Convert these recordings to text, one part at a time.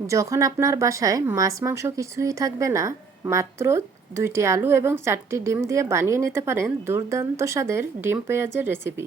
যখন আপনার বাসায় মাছ, মাংস কিছুই থাকবে না, মাত্র দুইটি আলু এবং চারটি ডিম দিয়ে বানিয়ে নিতে পারেন দুর্দান্ত স্বাদের ডিম পেঁয়াজের রেসিপি।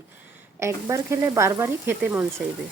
একবার খেলে বারবারই খেতে মন চাইবে।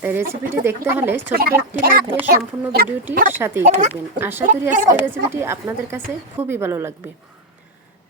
তাই রেসিপিটি দেখতে হলে ছোট্ট একটি লাইক দিয়ে সম্পূর্ণ ভিডিওটি সাথেই থাকবেন। আশা করি আজকের রেসিপিটি আপনাদের কাছে খুবই ভালো লাগবে।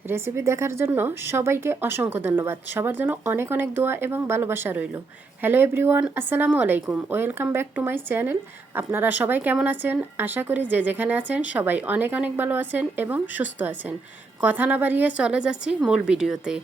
রেসিপি দেখার জন্য সবাইকে অসংখ্য ধন্যবাদ। সবার জন্য অনেক অনেক দোয়া এবং ভালোবাসা রইল। হ্যালো এভরিওয়ান আসসালামু আলাইকুম। Welcome back to my channel আপনারা সবাই কেমন আছেন? আশা করি যে যেখানে আছেন সবাই অনেক অনেক ভালো আছেন এবং সুস্থ আছেন। কথা না বাড়িয়ে চলে যাচ্ছি মূল ভিডিওতে।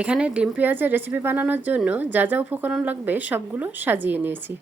এখানে ডিম পেঁয়াজের রেসিপি বানানোর জন্য যা যা উপকরণ লাগবে সবগুলো সাজিয়ে নিয়েছি।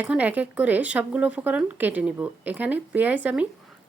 এখন এক এক করে সবগুলো উপকরণ কেটে নিব। এখানে পেঁয়াজ আমি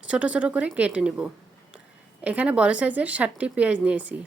ছোট ছোট করে কেটে নিব। এখানে বড় সাইজের ষাটটি পেঁয়াজ নিয়েছি।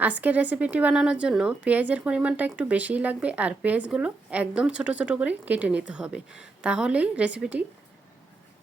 আজকের রেসিপিটি বানানোর জন্য পেঁয়াজের পরিমাণটা একটু বেশিই লাগবে আর পেঁয়াজগুলো একদম ছোট ছোট করে কেটে নিতে হবে। তাহলেই রেসিপিটি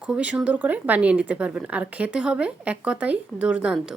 খুবই সুন্দর করে বানিয়ে নিতে পারবেন আর খেতে হবে এক কথাই দুর্দান্ত।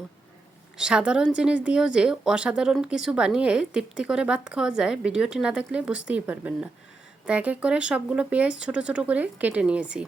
সাধারণ জিনিস দিয়েও যে অসাধারণ কিছু বানিয়ে তৃপ্তি করে ভাত খাওয়া যায়, ভিডিওটি না দেখলে বুঝতেই পারবেন না। তা এক এক করে সবগুলো পেঁয়াজ ছোট ছোট করে কেটে নিয়েছি।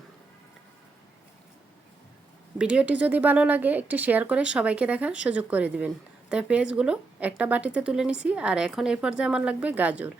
ভিডিওটি যদি ভালো লাগে, একটি শেয়ার করে সবাইকে দেখার সুযোগ করে দিবেন। তাই পেঁয়াজগুলো একটা বাটিতে তুলে নিছি, আর এখন এই পর্যায়ে আমার লাগবে গাজর।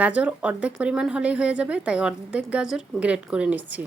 গাজর অর্ধেক পরিমাণ হলেই হয়ে যাবে, তাই অর্ধেক গাজর গ্রেট করে নিচ্ছি।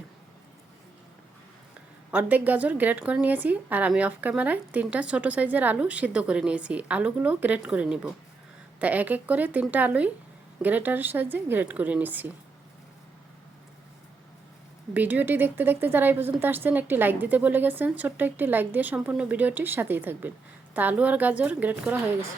অর্ধেক গাজর গ্রেট করে নিয়েছি, আর আমি অফ ক্যামেরায় তিনটা ছোট সাইজের আলু সিদ্ধ করে নিয়েছি। আলুগুলো গ্রেট করে নিব। তা এক এক করে তিনটা আলুই গ্রেটারের সাহায্যে গ্রেট করে নিচ্ছি। ভিডিওটি দেখতে দেখতে যারা এই পর্যন্ত আসছেন, একটি লাইক দিতে বলে গেছেন, ছোট্ট একটি লাইক দিয়ে সম্পূর্ণ ভিডিওটির সাথেই থাকবেন। তা আলু আর গাজর গ্রেট করা হয়ে গেছে।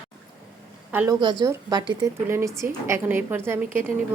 আলু, গাজর বাটিতে তুলে নিচ্ছি। এখন এই পর্যায়ে আমি কেটে নিব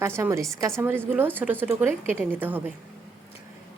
কাঁচামরিচ। কাঁচামরিচগুলো ছোট ছোট করে কেটে নিতে হবে।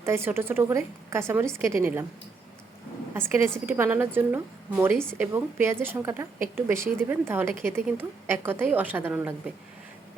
তাই ছোট ছোট করে কাঁচামরিচ কেটে নিলাম। আজকে রেসিপিটি বানানোর জন্য মরিচ এবং পেঁয়াজের সংখ্যাটা একটু বেশিই দিবেন, তাহলে খেতে কিন্তু এক কথাই অসাধারণ লাগবে।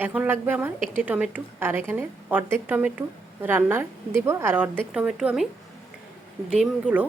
এখন লাগবে আমার একটি টমেটো, আর এখানে অর্ধেক টমেটো রান্নার দিব, আর অর্ধেক টমেটো আমি ডিমগুলো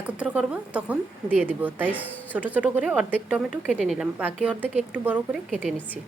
একত্র করব, তখন দিয়ে দিব। তাই ছোট ছোট করে অর্ধেক টমেটো কেটে নিলাম, বাকি অর্ধেক একটু বড় করে কেটে নিচ্ছি।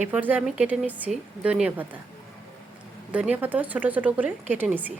এই পর্যায়ে আমি কেটে নিচ্ছি ধনিয়া পাতা। ধনিয়া পাতাও ছোট ছোট করে কেটে নিচ্ছি।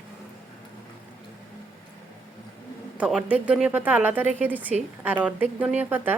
তো অর্ধেক ধনিয়া পাতা আলাদা রেখে দিচ্ছি, আর অর্ধেক ধনিয়া পাতা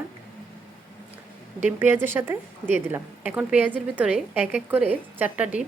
ডিম পেঁয়াজের সাথে দিয়ে দিলাম। এখন পেঁয়াজের ভিতরে এক এক করে চারটা ডিম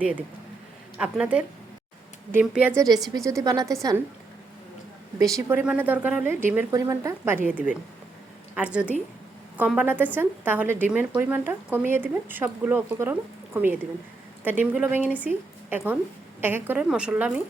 দিয়ে দেব। আপনাদের ডিম পেঁয়াজের রেসিপি যদি বানাতে চান, বেশি পরিমাণে দরকার হলে ডিমের পরিমাণটা বাড়িয়ে দিবেন। আর যদি কম বানাতে চান, তাহলে ডিমের পরিমাণটা কমিয়ে দিবেন, সবগুলো উপকরণ কমিয়ে দিবেন। তা ডিমগুলো ভেঙে নিছি। এখন এক এক করে মশলা আমি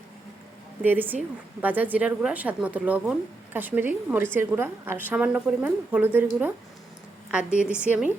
দিয়ে দিচ্ছি বাজার জিরার গুঁড়া স্বাদ মতো লবণ, কাশ্মীরি মরিচের গুঁড়া আর সামান্য পরিমাণ হলুদের গুঁড়া আর দিয়ে দিছি আমি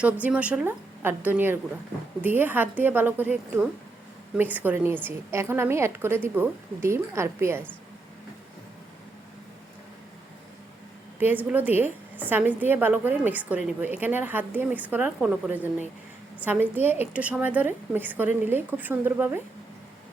সবজি মশলা আর ধনিয়ার গুঁড়া। দিয়ে হাত দিয়ে ভালো করে একটু মিক্স করে নিয়েছি। এখন আমি অ্যাড করে দিব ডিম আর পেঁয়াজ। পেঁয়াজগুলো দিয়ে চামিচ দিয়ে ভালো করে মিক্স করে নিব। এখানে আর হাত দিয়ে মিক্স করার কোনো প্রয়োজন নেই। চামিচ দিয়ে একটু সময় ধরে মিক্স করে নিলেই খুব সুন্দরভাবে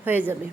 হয়ে যাবে।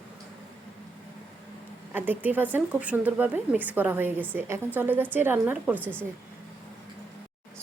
আর দেখতেই পাচ্ছেন খুব সুন্দরভাবে মিক্স করা হয়ে গেছে। এখন চলে যাচ্ছে রান্নার প্রসেসে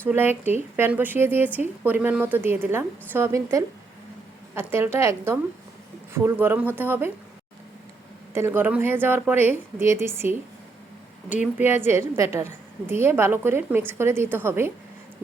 চুলায় একটি প্যান বসিয়ে দিয়েছি, পরিমাণ মতো দিয়ে দিলাম। সয়াবিন তেল আর তেলটা একদম ফুল গরম হতে হবে। তেল গরম হয়ে যাওয়ার পরে দিয়ে দিচ্ছি ডিম পেঁয়াজের ব্যাটার। দিয়ে ভালো করে মিক্স করে দিতে হবে,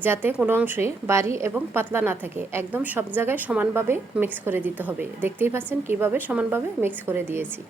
যাতে কোনো অংশে বাড়ি এবং পাতলা না থাকে। একদম সব জায়গায় সমানভাবে মিক্স করে দিতে হবে। দেখতেই পাচ্ছেন কীভাবে সমানভাবে মিক্স করে দিয়েছি।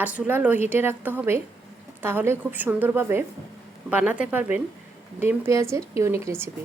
আর চুলা লো হিটে রাখতে হবে, তাহলে খুব সুন্দরভাবে বানাতে পারবেন ডিম পেঁয়াজের ইউনিক রেসিপি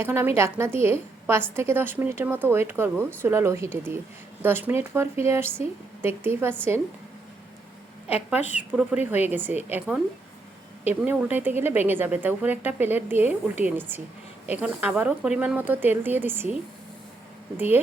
এখন আমি ডাকনা দিয়ে পাঁচ থেকে দশ মিনিটের মতো ওয়েট করব চুলা লো হিটে দিয়ে। দশ মিনিট পর ফিরে আসছি, দেখতেই পাচ্ছেন এক পাশ পুরোপুরি হয়ে গেছে। এখন এমনি উল্টাইতে গেলে ভেঙে যাবে, তা উপরে একটা প্লেট দিয়ে উল্টিয়ে নিচ্ছি। এখন আবারও পরিমাণ মতো তেল দিয়ে দিছি, দিয়ে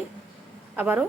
আবারও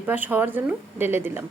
এপাশ হওয়ার জন্য ঢেলে দিলাম।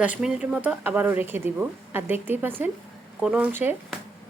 দশ মিনিটের মতো আবারও রেখে দিব। আর দেখতেই পাচ্ছেন, কোনো অংশে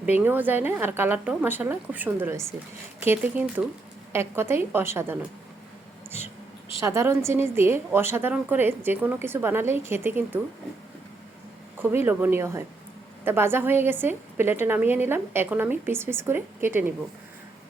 ভেঙেও যায় না আর কালারটাও মশালা খুব সুন্দর হয়েছে। খেতে কিন্তু এক কথাই অসাধারণ। সাধারণ জিনিস দিয়ে অসাধারণ করে যে কোনো কিছু বানালেই খেতে কিন্তু খুবই লোভনীয় হয়। তা বাজা হয়ে গেছে, প্লেটে নামিয়ে নিলাম, এখন আমি পিস পিস করে কেটে নিব।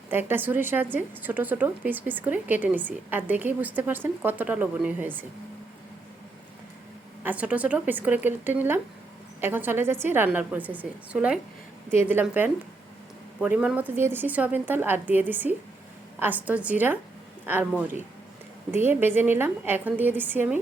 তা একটা ছুরির সাহায্যে ছোট ছোট পিস পিস করে কেটে নিছি, আর দেখেই বুঝতে পারছেন কতটা লোভনীয় হয়েছে। আর ছোটো ছোটো পিস করে কেটে নিলাম, এখন চলে যাচ্ছি রান্নার প্রসেসে চুলায় দিয়ে দিলাম প্যান। পরিমাণ মতো দিয়ে দিছি সয়াবিন তেল আর দিয়ে দিছি আস্ত জিরা আর মৌরি। দিয়ে বেজে নিলাম। এখন দিয়ে দিচ্ছি আমি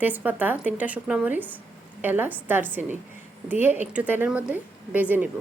তেজপাতা, তিনটা শুকনো মরিচ, এলাচ, দারচিনি। দিয়ে একটু তেলের মধ্যে বেজে নিব।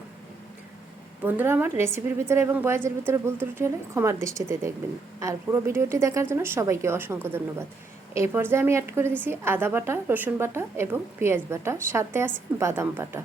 বন্ধুরা, আমার রেসিপির ভিতরে এবং বয়েজের ভিতরে ভুল ত্রুটি হলে ক্ষমার দৃষ্টিতে দেখবেন। আর পুরো ভিডিওটি দেখার জন্য সবাইকে অসংখ্য ধন্যবাদ। এই পর্যায়ে আমি অ্যাড করে দিছি আদা বাটা, রসুন বাটা এবং পেঁয়াজ বাটা। সাথে আছে বাদাম বাটা।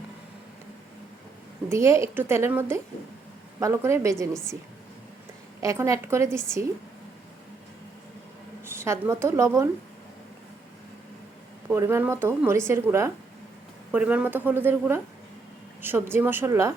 দিয়ে একটু তেলের মধ্যে ভালো করে বেজে নিচ্ছি। এখন অ্যাড করে দিচ্ছি স্বাদ মতো লবণ, পরিমাণ মতো মরিচের গুঁড়া, পরিমাণ মতো হলুদের গুঁড়া, সবজি মশলা,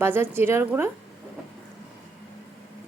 বাজার জিরার গুঁড়া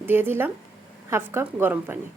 দিয়ে দিলাম হাফ কাপ গরম পানি।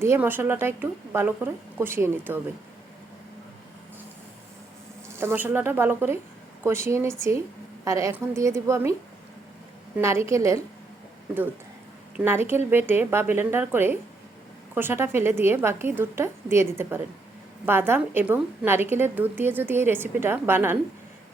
দিয়ে মশলাটা একটু ভালো করে কষিয়ে নিতে হবে। তো মশলাটা ভালো করে কষিয়ে নিচ্ছি। আর এখন দিয়ে দিব আমি নারিকেলের দুধ। নারিকেল বেটে বা ব্লেন্ডার করে খোসাটা ফেলে দিয়ে বাকি দুধটা দিয়ে দিতে পারেন। বাদাম এবং নারিকেলের দুধ দিয়ে যদি এই রেসিপিটা বানান,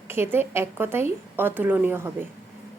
খেতে এক কথাই অতুলনীয় হবে।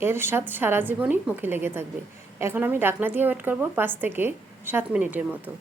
এর স্বাদ সারা জীবনই মুখে লেগে থাকবে। এখন আমি ডাকনা দিয়ে ওয়েট করব পাঁচ থেকে সাত মিনিটের মতো।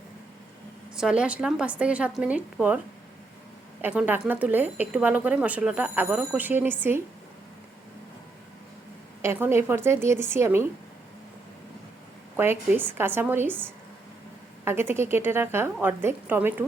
চলে আসলাম পাঁচ থেকে সাত মিনিট পর। এখন ডাকনা তুলে একটু ভালো করে মশলাটা আবারও কষিয়ে নিচ্ছি। এখন এই পর্যায়ে দিয়ে দিছি আমি কয়েক পিস কাঁচামরিচ, আগে থেকে কেটে রাখা অর্ধেক টমেটো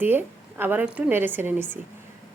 দিয়ে আবার একটু নেড়ে ছেড়ে নিছি।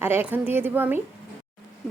আর এখন দিয়ে দিব আমি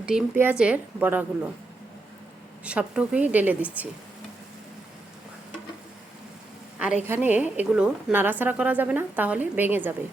ডিম পেঁয়াজের বড়াগুলো। সবটুকুই ডেলে দিচ্ছি। আর এখানে এগুলো নাড়াচাড়া করা যাবে না, তাহলে ভেঙে যাবে।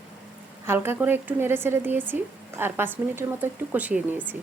হালকা করে একটু নেড়ে ছেড়ে দিয়েছি আর পাঁচ মিনিটের মতো একটু কষিয়ে নিয়েছি।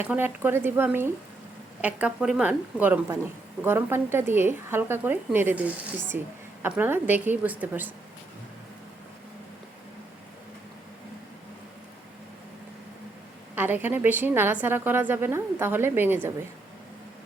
এখন অ্যাড করে দিব আমি এক কাপ পরিমাণ গরম পানি। গরম পানিটা দিয়ে হালকা করে নেড়ে দিচ্ছি। আপনারা দেখেই বুঝতে পারছেন। আর এখানে বেশি নাড়াচাড়া করা যাবে না, তাহলে ভেঙে যাবে।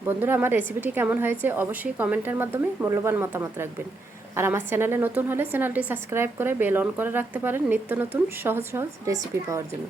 বন্ধুরা, আমার রেসিপিটি কেমন হয়েছে অবশ্যই কমেন্টের মাধ্যমে মূল্যবান মতামত রাখবেন। আর আমার চ্যানেলে নতুন হলে চ্যানেলটি সাবস্ক্রাইব করে বেল অন করে রাখতে পারেন নিত্য নতুন সহজ সহজ রেসিপি পাওয়ার জন্য।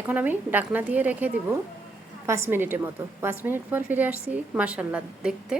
এখন আমি ডাকনা দিয়ে রেখে দিব পাঁচ মিনিটের মতো। পাঁচ মিনিট পর ফিরে আসছি মার্শাল্লাহ দেখতে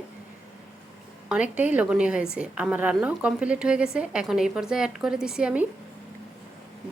অনেকটাই লোভনীয় হয়েছে। আমার রান্নাও কমপ্লিট হয়ে গেছে। এখন এই পর্যায়ে অ্যাড করে দিছি আমি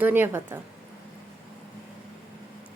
ধনিয়া পাতা।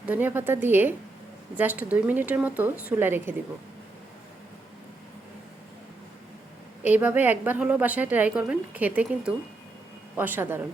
ধনিয়া পাতা দিয়ে জাস্ট দুই মিনিটের মতো চুলা রেখে দিব। এইভাবে একবার হলেও বাসায় ট্রাই করবেন, খেতে কিন্তু অসাধারণ।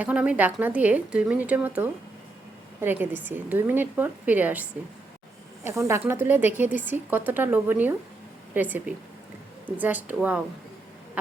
এখন আমি ডাকনা দিয়ে দুই মিনিটের মতো রেখে দিচ্ছি। দুই মিনিট পর ফিরে আসছি। এখন ডাকনা তুলে দেখিয়ে দিচ্ছি কতটা লোভনীয় রেসিপি জাস্ট ওয়াও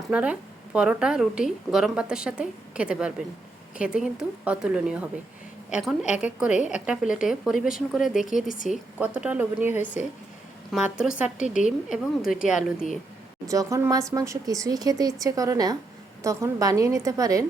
আপনারা পরোটা, রুটি, গরম ভাতের সাথে খেতে পারবেন। খেতে কিন্তু অতুলনীয় হবে। এখন এক এক করে একটা প্লেটে পরিবেশন করে দেখিয়ে দিচ্ছি কতটা লোভনীয় হয়েছে মাত্র চারটি ডিম এবং দুইটি আলু দিয়ে। যখন মাছ, মাংস কিছুই খেতে ইচ্ছে করে না, তখন বানিয়ে নিতে পারেন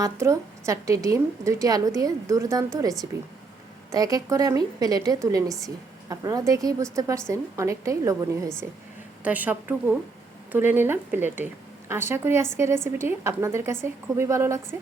মাত্র চারটি ডিম, দুইটি আলু দিয়ে দুর্দান্ত রেসিপি তা এক এক করে আমি প্লেটে তুলে নিচ্ছি। আপনারা দেখেই বুঝতে পারছেন অনেকটাই লোভনীয় হয়েছে। তাই সবটুকু তুলে নিলাম প্লেটে। আশা করি আজকের রেসিপিটি আপনাদের কাছে খুবই ভালো লাগছে।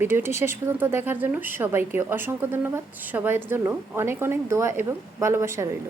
ভিডিওটি শেষ পর্যন্ত দেখার জন্য সবাইকে অসংখ্য ধন্যবাদ। সবাইয়ের জন্য অনেক অনেক দোয়া এবং ভালোবাসা রইল।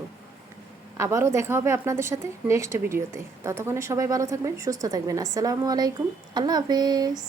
আবারও দেখা হবে আপনাদের সাথে নেক্সট ভিডিওতে ততক্ষণে সবাই ভালো থাকবেন, সুস্থ থাকবেন। আসসালামু আলাইকুম। আল্লাহ হাফেজ।